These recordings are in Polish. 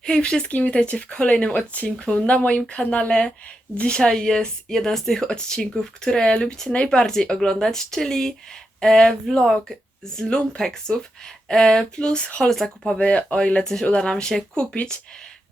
Hej wszystkim, witajcie w kolejnym odcinku na moim kanale. Dzisiaj jest jeden z tych odcinków, które lubicie najbardziej oglądać, czyli e, vlog z lumpeksów e, plus haul zakupowy, o ile coś uda nam się kupić.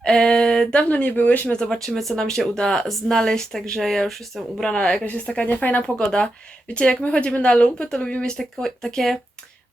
E, dawno nie byłyśmy, zobaczymy co nam się uda znaleźć, także ja już jestem ubrana, jakaś jest taka niefajna pogoda. Wiecie, jak my chodzimy na lumpy, to lubimy mieć tako, takie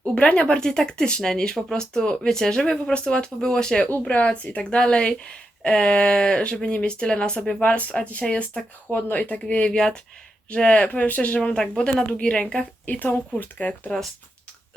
ubrania bardziej taktyczne niż po prostu, wiecie, żeby po prostu łatwo było się ubrać i tak dalej, e, żeby nie mieć tyle na sobie warstw, a dzisiaj jest tak chłodno i tak wieje wiatr, że powiem szczerze, że mam tak bodę na długi rękaw i tą kurtkę, która s-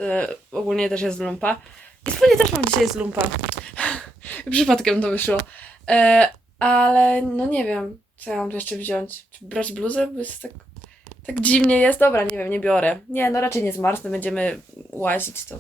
e, ogólnie też jest z lumpa. I spodnie też mam dzisiaj z lumpa. Przypadkiem to wyszło. E, ale no nie wiem, co ja mam tu jeszcze wziąć. Czy brać bluzę? Bo jest tak, tak dziwnie jest. Dobra, nie wiem, nie biorę. Nie, no raczej nie zmarznę, będziemy łazić to.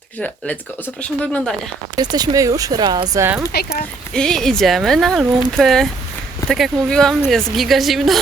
Także let's go. Zapraszam do oglądania. Jesteśmy już razem Hejka! i idziemy na lumpy. Tak jak mówiłam, jest giga zimno,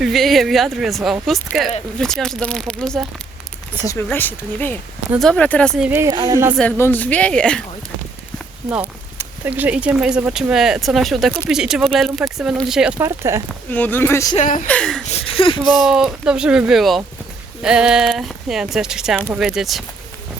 wieje wiatr, więc mam chustkę. Wróciłam się do domu po bluzę. Jesteśmy w lesie, tu nie wieje. No dobra, teraz nie wieje, ale na zewnątrz wieje. Oj, tak. No. Także idziemy i zobaczymy, co nam się uda kupić i czy w ogóle lumpeksy będą dzisiaj otwarte. Módlmy się. Bo dobrze by było. Eee, nie wiem, co jeszcze chciałam powiedzieć.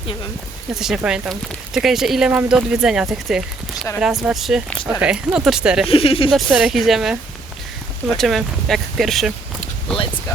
Nie wiem. Ja też nie pamiętam. Czekajcie, ile mamy do odwiedzenia tych, tych? Cztery. Raz, dwa, trzy. Cztery. Okej, no to cztery. Do czterech idziemy. Zobaczymy, jak pierwszy. Let's go.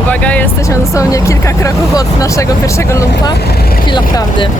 Uwaga, jesteśmy dosłownie kilka kroków od naszego pierwszego lumpa. Chwila prawdy.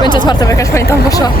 Będzie otwarte, bo jakaś pani tam poszła.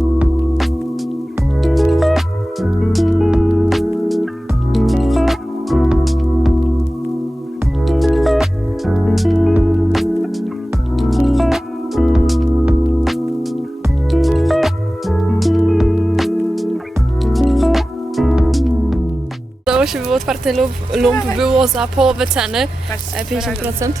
Otwarty lump, lump było za połowę ceny. E, 50%.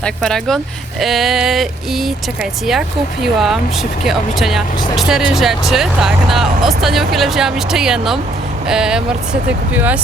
Tak, paragon. E, I czekajcie, ja kupiłam szybkie obliczenia. Cztery rzeczy, tak. Na ostatnią chwilę wzięłam jeszcze jedną. E, Martysia, ty kupiłaś?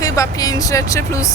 Chyba pięć rzeczy plus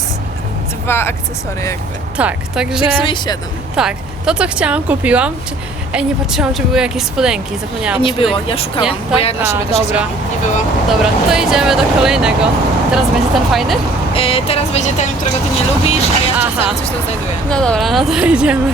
dwa akcesory jakby. Tak, Czyli także. w sumie siedem. Tak, to co chciałam kupiłam. Czy... Ej, nie patrzyłam, czy były jakieś spodenki, zapomniałam. Nie o spodenkach. było, ja szukałam, Nie? bo Tak? ja dla A, siebie też dobra. chciałam. Nie było. Dobra, to idziemy do kolejnego. Teraz będzie ten fajny? E, teraz będzie ten, którego ty nie lubisz, a ja Aha. czasem coś tam znajduję. No dobra, no to idziemy.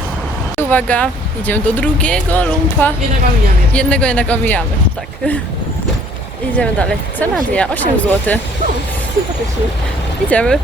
Uwaga, idziemy do drugiego lumpa. Mam imię. Jednego jednak omijamy, tak. Idziemy dalej. Cena dnia 8 zł. Idziemy.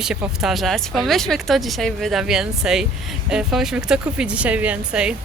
Lubi się powtarzać. Pomyślmy, kto dzisiaj wyda więcej. E, pomyślmy, kto kupi dzisiaj więcej.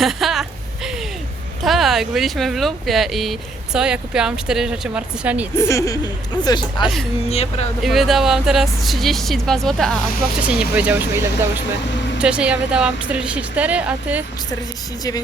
tak, byliśmy w lumpie i co? Ja kupiłam cztery rzeczy Marcysia nic. No też aż I nieprawdopodobne. wydałam teraz 32 zł, a, a chyba wcześniej nie powiedziałyśmy ile wydałyśmy. Wcześniej ja wydałam 44, a ty 49,50.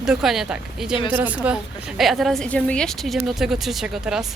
dokładnie tak. Idziemy teraz chyba. Ej, a teraz idziemy jeść, czy idziemy do tego trzeciego teraz?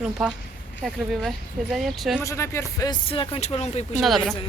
Lumpa. Jak robimy? Jedzenie czy. Może najpierw y, zakończymy lumpy i później No dobra. jedzenie.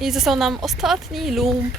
I został nam ostatni lump.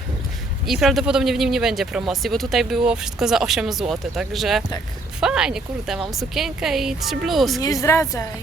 I prawdopodobnie w nim nie będzie promocji, bo tutaj było wszystko za 8 zł, także Tak. fajnie, kurde, mam sukienkę i trzy bluzki. Nie zdradzaj.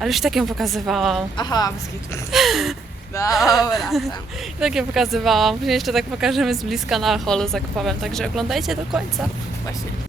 Ale już tak ją pokazywałam. Aha, bez kitu. Dobra, tam. Takie pokazywałam. Później jeszcze tak pokażemy z bliska na holu zakupowym, także oglądajcie do końca. Właśnie.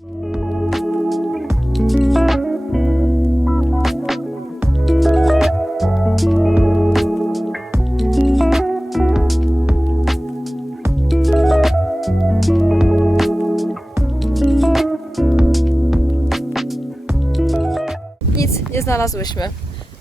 Znalazłyśmy.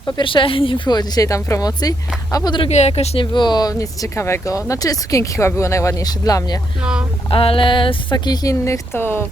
Po pierwsze, nie było dzisiaj tam promocji, a po drugie, jakoś nie było nic ciekawego. Znaczy, sukienki chyba były najładniejsze dla mnie, No, ale z takich innych to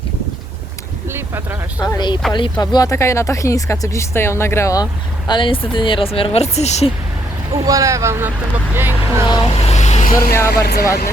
lipa trochę no, szczerze. lipa, lipa. Była taka jedna ta chińska, co gdzieś tutaj ją nagrała, ale niestety nie rozmiar Marcysi. Ubolewam nad tym, bo piękna. No, wzór miała bardzo ładny.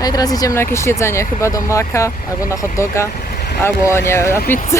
No i teraz idziemy na jakieś jedzenie, chyba do maka, albo na hot doga, albo nie wiem, na pizzę.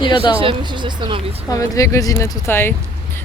Nie wiadomo. Musisz, się, musisz zastanowić. Mamy dwie godziny tutaj.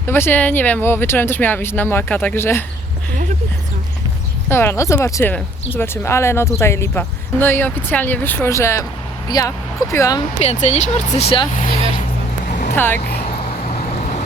No właśnie nie wiem, bo wieczorem też miałam iść na maka, także Może pizza. dobra, no zobaczymy. Zobaczymy, ale no tutaj lipa. No i oficjalnie wyszło, że ja kupiłam więcej niż Marcysia. Nie wiesz co. Tak.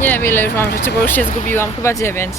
Nie wiem ile już mam rzeczy, bo już się zgubiłam. Chyba dziewięć.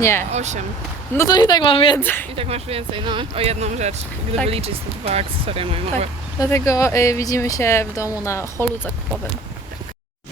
Nie. Osiem. No to i tak mam więcej. I tak masz więcej, no, o jedną rzecz. Gdyby Tak. liczyć te dwa akcesoria moje Tak. Dlatego y, widzimy się w domu na holu zakupowym.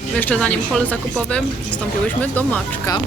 Jeszcze zanim holu zakupowym wstąpiłyśmy do Maczka.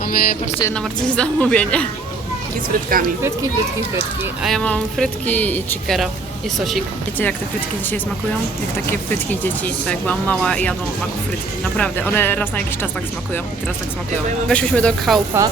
Mamy, patrzcie, na Marcysi zamówienie. I z frytkami. Frytki, frytki, frytki. A ja mam frytki i chickera i sosik. Wiecie jak te frytki dzisiaj smakują? Jak takie frytki dzieci, tak jak byłam mała i jadłam w maku frytki. Naprawdę, one raz na jakiś czas tak smakują i teraz tak smakują. Weszliśmy do kaupa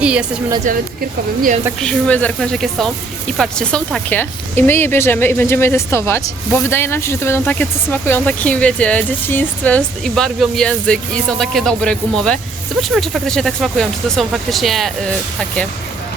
i jesteśmy na dziale cukierkowym. Nie wiem, tak przyszliśmy zerknąć jakie są. I patrzcie, są takie i my je bierzemy i będziemy je testować, bo wydaje nam się, że to będą takie, co smakują takim, wiecie, dzieciństwem i barwią język i są takie dobre, gumowe. Zobaczymy, czy faktycznie tak smakują, czy to są faktycznie y, takie.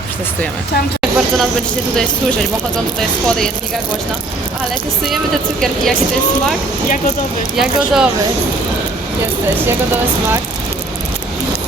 Przetestujemy. Chciałam bardzo nas będziecie tutaj słyszeć, bo chodzą tutaj schody, jest giga głośno. Ale testujemy te cukierki, jaki to jest smak? jagodowy. Jagodowy. Jesteś, jagodowy smak.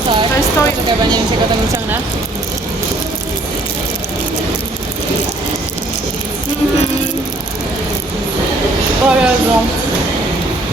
Tak. To jest to- Czekaj, bo nie wiem, czy go tam wyciągnę. O Jezu.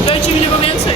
Dajcie mi tego więcej.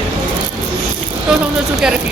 To są te cukierki.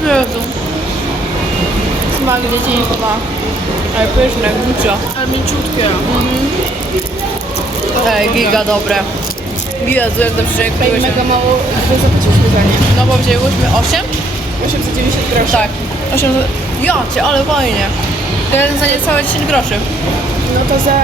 Jezu. Smak dzieciństwa. Ale pyszne, gucio. Ale mięciutkie. Ej, giga dobre. Jezu, jak dobrze jak I mega mało, że zapłaciłyśmy za nie. No bo wzięłyśmy 8? 890 groszy. Tak. 8 Ja cię, ale fajnie. To jeden za niecałe 10 groszy. No to za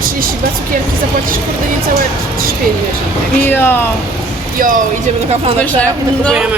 32 cukierki zapłacisz kurde niecałe 3,50. Ja. Jo, idziemy do Kauflanda, Wyszedł, no. kupujemy.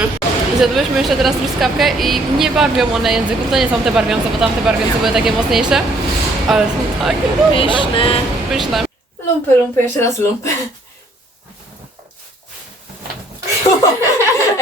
Zjadłyśmy jeszcze teraz truskawkę i nie barwią one języków. To nie są te barwiące, bo tamte barwiące były takie mocniejsze. Ale są takie Pyszne. pyszne. Lumpy, lumpy, jeszcze raz lumpy.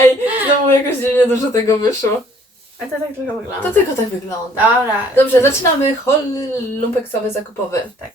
Ej, znowu jakoś dziwnie dużo tego wyszło. A to tak tylko wygląda. To tylko tak wygląda. Dobra. Dobrze, zaczynamy hol lumpeksowy zakupowy. Tak.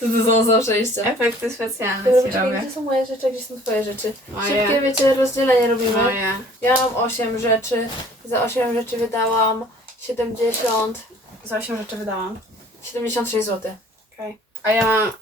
Co to są za przejścia? Efekty specjalne ci Czekaj, robię. gdzie są moje rzeczy, gdzie są twoje rzeczy? Moje. Szybkie, wiecie, rozdzielenie robimy. Moje. Ja mam 8 rzeczy. Za 8 rzeczy wydałam 70, Za 8 rzeczy wydałam. 76 zł. Okej. A ja mam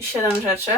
7 rzeczy.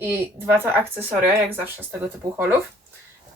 I dwa to akcesoria, jak zawsze z tego typu holów.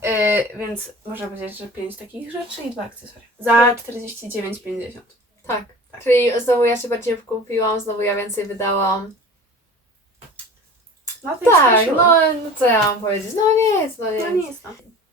Yy, więc można powiedzieć, że 5 takich rzeczy i dwa akcesoria. Za 49,50. Tak. Tak. Czyli znowu ja się bardziej kupiłam, znowu ja więcej wydałam. No Tak, no, no co ja mam powiedzieć? No nic, no no nic. nic. No.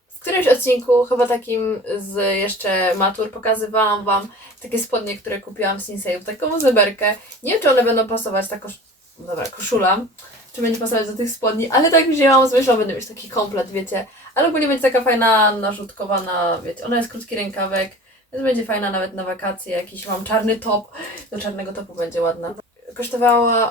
W którymś odcinku, chyba takim z jeszcze matur, pokazywałam Wam takie spodnie, które kupiłam z Sinseju, taką zeberkę. Nie wiem, czy one będą pasować, ta kosz... Dobra, koszula, czy będzie pasować do tych spodni, ale tak wzięłam z myślą, będę mieć taki komplet, wiecie. Ale ogólnie będzie taka fajna, narzutkowana, wiecie, ona jest krótki rękawek, więc będzie fajna nawet na wakacje, jakiś mam czarny top, do czarnego topu będzie ładna. Kosztowała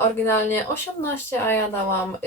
oryginalnie 18, a ja dałam y,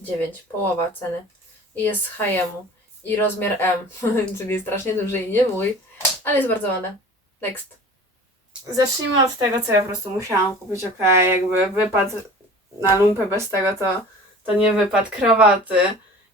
9, połowa ceny. I jest z H&M i rozmiar M, czyli strasznie duży i nie mój, ale jest bardzo ładne. Next. Zacznijmy od tego, co ja po prostu musiałam kupić. Okej, jakby wypad na lumpę bez tego, to, to nie wypad krawaty.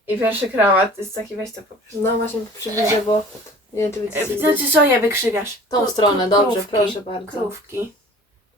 I pierwszy krawat jest taki, weź to powiesz. No właśnie przybliżę, bo nie czy widzicie. Znaczy co je wykrzywiasz? Tą stronę, dobrze, krówki. proszę bardzo. Krówki.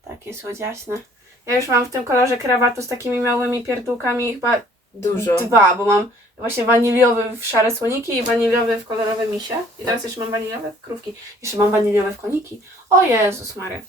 Takie słodziaśne. Ja już mam w tym kolorze krawatu z takimi małymi pierdółkami chyba Dużo. dwa, bo mam właśnie waniliowy w szare słoniki i waniliowy w kolorowe misie. I teraz jeszcze mam waniliowe w krówki. Jeszcze mam waniliowe w koniki. O Jezus Mary.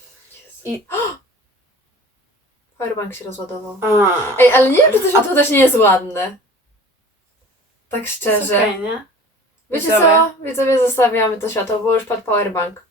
I... Powerbank się rozładował. A, Ej, ale nie wiem, czy to światło też nie jest ładne. Tak szczerze. Okej, nie? Wiecie Widzowie. co? Widzowie zostawiamy to światło, bo już padł powerbank.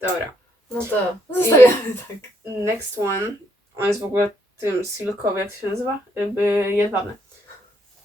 Dobra. No to zostawiamy tak. Next one. On jest w ogóle tym silkowy, jak to się nazywa? Jakby jedwabny.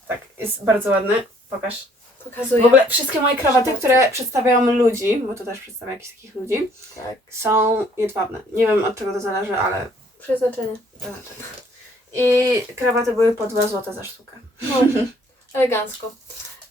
Tak, jest bardzo ładny. Pokaż. Pokazuję. W ogóle wszystkie moje krawaty, które przedstawiają ludzi, bo to też przedstawia jakichś takich ludzi, Tak. są jedwabne. Nie wiem od czego to zależy, ale Przeznaczenie. znaczy. I krawaty były po 2 zł za sztukę. No, elegancko.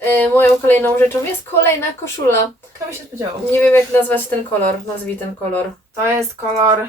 E, moją kolejną rzeczą jest kolejna koszula. Kto by się spodziewał? Nie wiem jak nazwać ten kolor. Nazwij ten kolor. To jest kolor,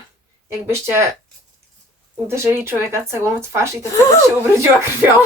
jakbyście uderzyli człowieka cegłą w twarz i ta cegła się ubrudziła krwią.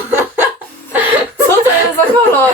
Co to jest za kolor?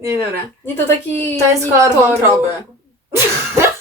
Nie, dobra. Nie to taki... To jest kolor toru. wątroby.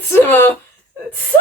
wytrzymał. Co?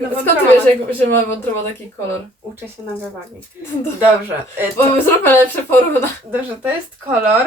No, skąd ty wiesz, jak, że ma wątroba taki kolor? Uczę się na. Dobrze. y, To, Bo zróbmy lepsze porównanie. dobrze, to jest kolor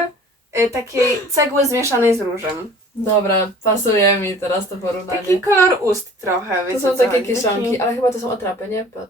y, takiej cegły zmieszanej z różem. Dobra, pasuje mi teraz to porównanie. Taki kolor ust trochę, To wiecie są co takie chodzi? kieszonki, Taki, ale chyba to są atrapy, nie? Pa-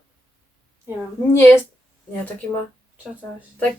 nie wiem. Nie jest... Nie, taki ma... Co coś? Tak...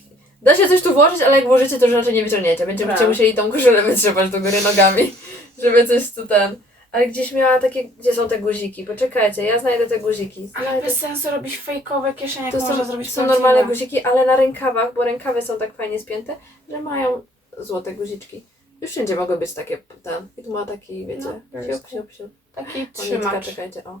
Da się coś tu włożyć, ale jak włożycie, to już raczej nie wyciągniecie. Będziecie Dobra. musieli tą koszulę wytrzymać do góry nogami, żeby coś tu ten... Ale gdzieś miała takie... Gdzie są te guziki? Poczekajcie, ja znajdę te guziki. Ale Znajdę... bez sensu robić fejkowe kieszenie, To są, zrobić są normalne guziki, ale na rękawach, bo rękawy są tak fajnie spięte, że mają złote guziczki. Już wszędzie mogły być takie ten. I tu ma taki, wiecie, No, siup, siup, siup. Taki trzymacz. czekajcie, o.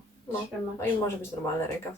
No. Trzymacz. no i może być normalny rękaw.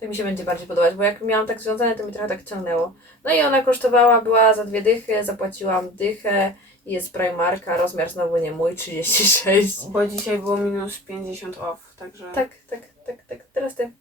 To mi się będzie bardziej podobać, bo jak miałam tak związane, to mi trochę tak ciągnęło. No i ona kosztowała, była za dwie dychy, zapłaciłam dychę, jest Primarka, rozmiar znowu nie mój, 36. Bo dzisiaj było minus 50 off, także... Tak, tak, tak, tak, teraz ty.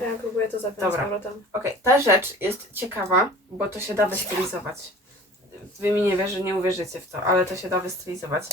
Ja próbuję to zapiąć Dobra. z powrotem. Okej, ta rzecz jest ciekawa, bo to się da wystylizować. Wy mi nie wierzy, nie uwierzycie w to, ale to się da wystylizować.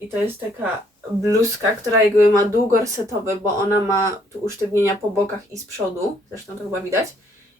I to jest taka bluzka, która jakby ma dół gorsetowy, bo ona ma tu usztywnienia po bokach i z przodu. Zresztą to chyba widać.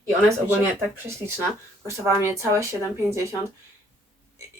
I ona jest ogólnie tak prześliczna. Kosztowała mnie całe 7,50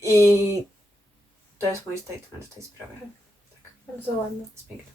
i to jest mój statement w tej sprawie. Tak, Bardzo ładne. jest piękne.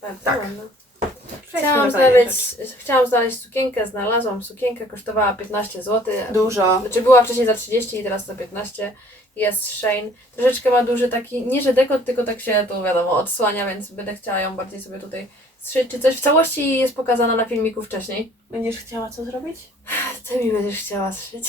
Bardzo Tak. ładne. Chciałam znaleźć, chciałam znaleźć sukienkę, znalazłam sukienkę, kosztowała 15 zł. Dużo. Znaczy była wcześniej za 30 i teraz za 15. Jest Shane. Troszeczkę ma duży taki, nie że dekot, tylko tak się tu wiadomo odsłania, więc będę chciała ją bardziej sobie tutaj zszyć czy coś. W całości jest pokazana na filmiku wcześniej. Będziesz chciała co zrobić? Ty mi będziesz chciała zszyć.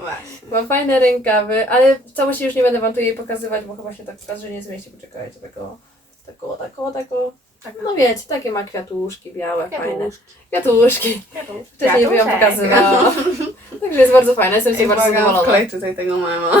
Właśnie. Ma fajne rękawy, ale w całości już nie będę wam tu jej pokazywać, bo chyba się tak że nie zmieści. Poczekajcie, taką, taką, taką, taką. Tak. No wiecie, takie ma kwiatuszki białe, fajne. Kwiatuszki. Kwiatuszki. Kwiatuszki. Wcześniej bym ją Kwiatuszek. pokazywała. Także jest bardzo fajna, jestem Ej, niej bardzo błagam, zadowolona. wklej tutaj tego mema.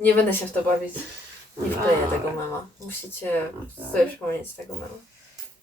Nie będę się w to bawić. Nie wkleję No. tego mema. Musicie sobie przypomnieć tego mema.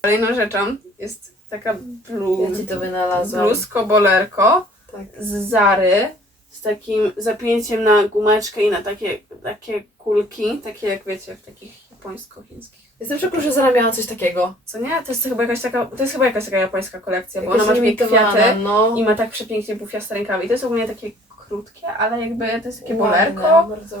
Kolejną rzeczą jest taka blu... Ja ci to wynalazłam. bluzko bolerko Tak. z Zary z takim zapięciem na gumeczkę i na takie, takie kulki, takie jak wiecie, w takich japońsko-chińskich. Jestem szoku, że Zara miała coś takiego. Co nie? To jest chyba jakaś taka, to jest chyba jakaś taka japońska kolekcja, bo ona ma takie limitowana, kwiaty no. i ma tak przepięknie bufiaste rękawy. I to jest ogólnie takie krótkie, ale jakby to jest takie Ładne, bolerko. Bardzo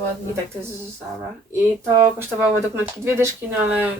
ładne. I tak to jest Zara. I to kosztowało według metki dwie dyszki, no ale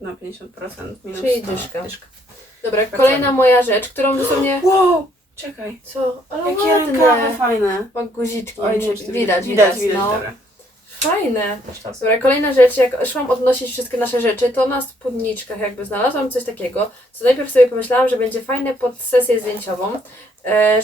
no 50% minus Czyli to dyszka. dyszka. Dobra, kolejna moja rzecz, którą dosłownie... Wow! Czekaj. Co? Ale Jakie rękawy ładne. fajne. Ma guziczki. Oj, nie, widać, widać, widać, no. dobra. Fajne. Dobra, kolejna rzecz, jak szłam odnosić wszystkie nasze rzeczy, to na spódniczkach jakby znalazłam coś takiego, co najpierw sobie pomyślałam, że będzie fajne pod sesję zdjęciową,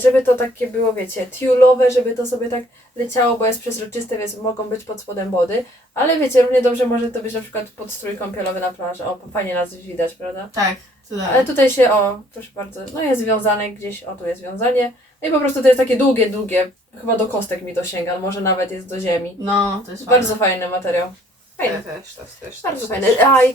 żeby to takie było, wiecie, tiulowe, żeby to sobie tak leciało, bo jest przezroczyste, więc mogą być pod spodem body, ale wiecie, równie dobrze może to być na przykład pod strój kąpielowy na plaży, o, fajnie nas widać, prawda? Tak, to Ale tutaj się, o, proszę bardzo, no jest związane gdzieś, o tu jest wiązanie, no i po prostu to jest takie długie, długie, chyba do kostek mi to sięga, może nawet jest do ziemi. No, to jest Bardzo fajny materiał. Fajne. Też, też, też, Bardzo też, fajny. też. A i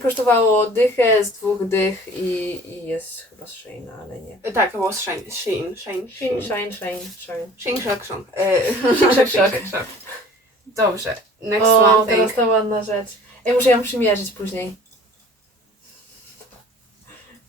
kosztowało dychę z dwóch dych i, i jest chyba z Sheina, ale nie. Tak, to było z Shine. Shine. Shine. Shein, Shine, Shine, Shine. Shine, Shine, Shine. E, Shine, Shine, Shine. Shine, Shine. Dobrze. Next O, one teraz ta ładna rzecz. Ja muszę ją przymierzyć później.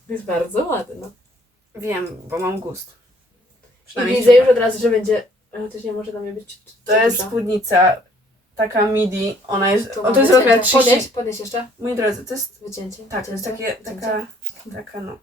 Jest bardzo ładna. Wiem, bo mam gust. I widzę już od razu, że będzie... Też nie może dla mnie być To jest spódnica taka midi, ona jest, o to jest rozmiar 30, Podnieś, podnieś jeszcze. moi drodzy, to jest, Wycięcie. tak, to jest takie, taka, taka no.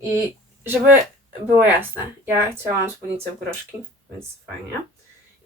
I żeby było jasne, ja chciałam spódnicę w groszki, więc fajnie.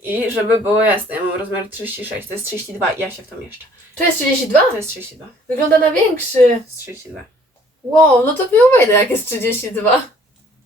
I żeby było jasne, ja mam rozmiar 36, to jest 32 i ja się w to mieszczę. To jest 32? To jest 32, Wygląda na większy. to jest 32. Wow, no to ją wejdę, jak jest 32.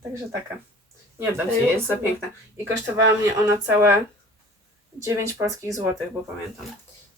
Także taka. Nie dam Ej, jest za piękna. I kosztowała mnie ona całe 9 polskich złotych, bo pamiętam.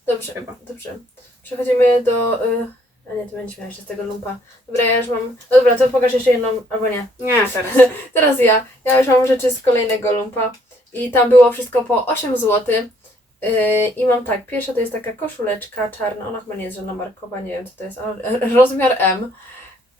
Dobrze, Chyba. dobrze. Przechodzimy do... Y... A nie, to będziesz miała jeszcze z tego lumpa. Dobra, ja już mam... No dobra, to pokaż jeszcze jedną, albo nie. Nie, teraz. Teraz ja. Ja już mam rzeczy z kolejnego lumpa. I tam było wszystko po 8 zł. Yy, I mam tak, pierwsza to jest taka koszuleczka czarna, ona chyba nie jest żadna markowa, nie wiem co to jest, ale rozmiar M.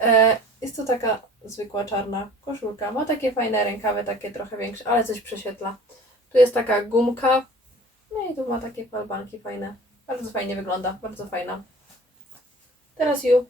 E, Jest to taka zwykła czarna koszulka, ma takie fajne rękawy, takie trochę większe, ale coś prześwietla. Tu jest taka gumka, no i tu ma takie falbanki fajne. Bardzo fajnie wygląda, bardzo fajna. Teraz Ju.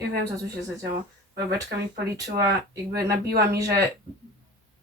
Ja wiem, co tu się zadziało. Babeczka mi policzyła, jakby nabiła mi, że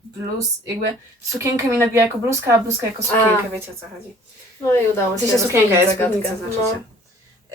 bluz, jakby sukienkę mi nabiła jako bluzka, a bluzka jako sukienkę, A. wiecie o co chodzi. No i udało się sensie sukienka jest spódnica, znaczy No.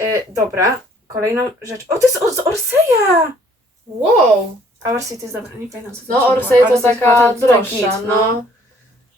Y, dobra, kolejną rzecz. O, to jest o- z Orseja! Wow! A Orsay to jest dobra, nie pamiętam co to No było. Orsay to Orsay taka droższa, no.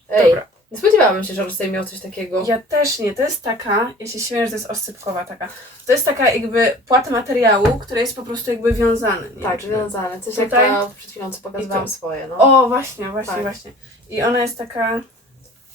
Ej, Dobra. Nie spodziewałabym się, że Orsay miał coś takiego. Ja też nie, to jest taka, ja się śmieję, że to jest oscypkowa taka. To jest taka jakby płata materiału, który jest po prostu jakby wiązany. Nie? Tak, związane. Coś Tutaj- jak ta przed chwilą, co pokazywałam swoje, no. O, właśnie, właśnie, Tak. właśnie. I ona jest taka.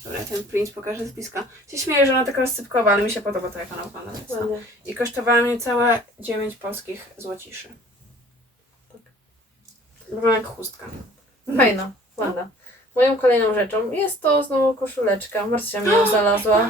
Dobra, ten print pokażę z bliska. Się śmieję, że ona taka oscypkowa, ale mi się podoba to, jak ona wygląda. No. I kosztowała mnie całe 9 polskich złociszy. Tak. Wygląda jak chustka. Fajna, ładna. Moją kolejną rzeczą jest to znowu koszuleczka. Marcia mi ją znalazła.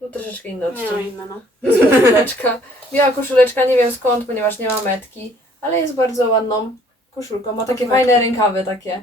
No troszeczkę Nie no, odcień. inne no. Jest koszuleczka. Biała koszuleczka, nie wiem skąd, ponieważ nie ma metki, ale jest bardzo ładną koszulką. Ma takie fajne rękawy takie.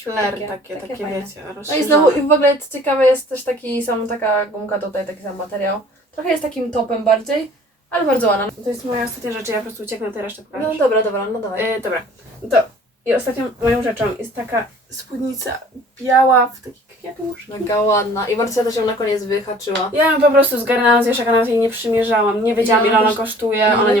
Flair Takie- takie, takie, takie fajne. wiecie, No i znowu i w ogóle co ciekawe jest też taki sam taka gumka tutaj, taki sam materiał. Trochę jest takim topem bardziej, ale bardzo ładna. To jest moja ostatnia rzecz, ja po prostu ucieknę, ty resztę pokażesz. No dobra, dobra, no dawaj. E, dobra, to i ostatnią moją rzeczą jest taka spódnica biała w taki kwiatuszki. Mega ładna. I Marcia też ją na koniec wyhaczyła. Ja ją po prostu zgarnęłam z wieszaka, nawet jej nie przymierzałam. Nie wiedziałam Ile ona ona koszt- kosztuje, ona nie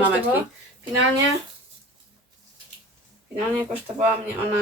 ma kosztowała? metki. Finalnie finalnie kosztowała mnie ona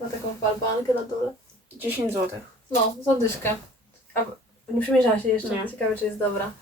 Ma taką falbankę na dole. 10 zł. No, zadyszkę. A nie przymierza się jeszcze. Nie. Ciekawe, czy jest dobra.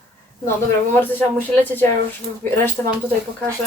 No dobra, bo Marcysia musi lecieć, ja już resztę wam tutaj pokażę.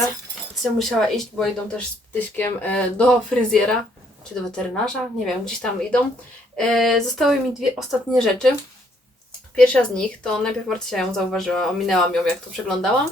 Marcysia musiała iść, bo idą też z Tyśkiem e, do fryzjera, czy do weterynarza, nie wiem, gdzieś tam idą. E, zostały mi dwie ostatnie rzeczy. Pierwsza z nich, to najpierw Marcysia ją zauważyła, ominęłam ją, jak to przeglądałam.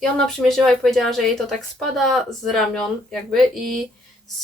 I ona przymierzyła i powiedziała, że jej to tak spada z ramion jakby i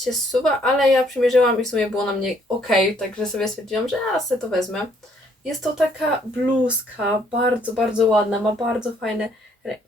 się zsuwa, ale ja przymierzyłam i w sumie było na mnie ok, także sobie stwierdziłam, że ja sobie to wezmę. Jest to taka bluzka, bardzo, bardzo ładna, ma bardzo fajne...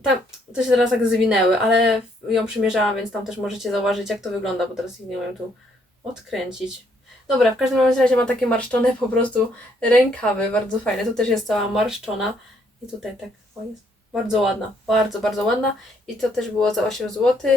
Tam, to się teraz tak zwinęły, ale ją przymierzałam, więc tam też możecie zauważyć, jak to wygląda, bo teraz ich nie umiem tu odkręcić. Dobra, w każdym razie ma takie marszczone po prostu rękawy, bardzo fajne. Tu też jest cała marszczona i tutaj tak o jest. Bardzo ładna, bardzo, bardzo ładna. I to też było za 8 zł.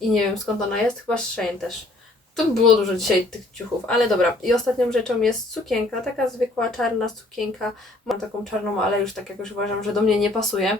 I nie wiem skąd ona jest, chyba z Shein też. Tu było dużo dzisiaj tych ciuchów, ale dobra. I ostatnią rzeczą jest sukienka, taka zwykła czarna sukienka. Mam taką czarną, ale już tak jakoś uważam, że do mnie nie pasuje.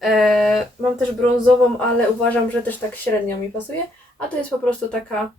Eee, mam też brązową, ale uważam, że też tak średnio mi pasuje. A to jest po prostu taka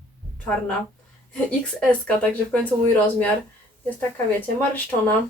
czarna XS, także w końcu mój rozmiar. Jest taka, wiecie, marszczona.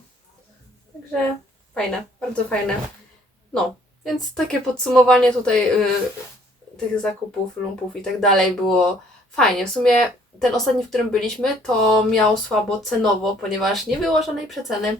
Także fajne, bardzo fajne. No, więc takie podsumowanie tutaj y, tych zakupów, lumpów i tak dalej było fajnie. W sumie ten ostatni, w którym byliśmy, to miał słabo cenowo, ponieważ nie było żadnej przeceny.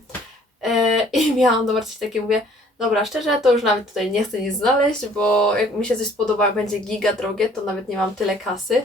E, I miałam do Marci takie, mówię, dobra, szczerze, to już nawet tutaj nie chcę nic znaleźć, bo jak mi się coś spodoba, będzie giga drogie, to nawet nie mam tyle kasy.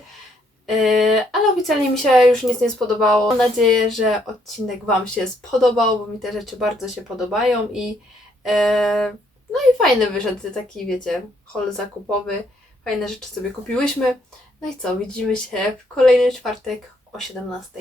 E, ale oficjalnie mi się już nic nie spodobało. Mam nadzieję, że odcinek Wam się spodobał, bo mi te rzeczy bardzo się podobają i e, no i fajny wyszedł taki, wiecie, haul zakupowy. Fajne rzeczy sobie kupiłyśmy. No i co, widzimy się w kolejny czwartek o 17.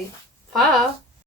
Pa!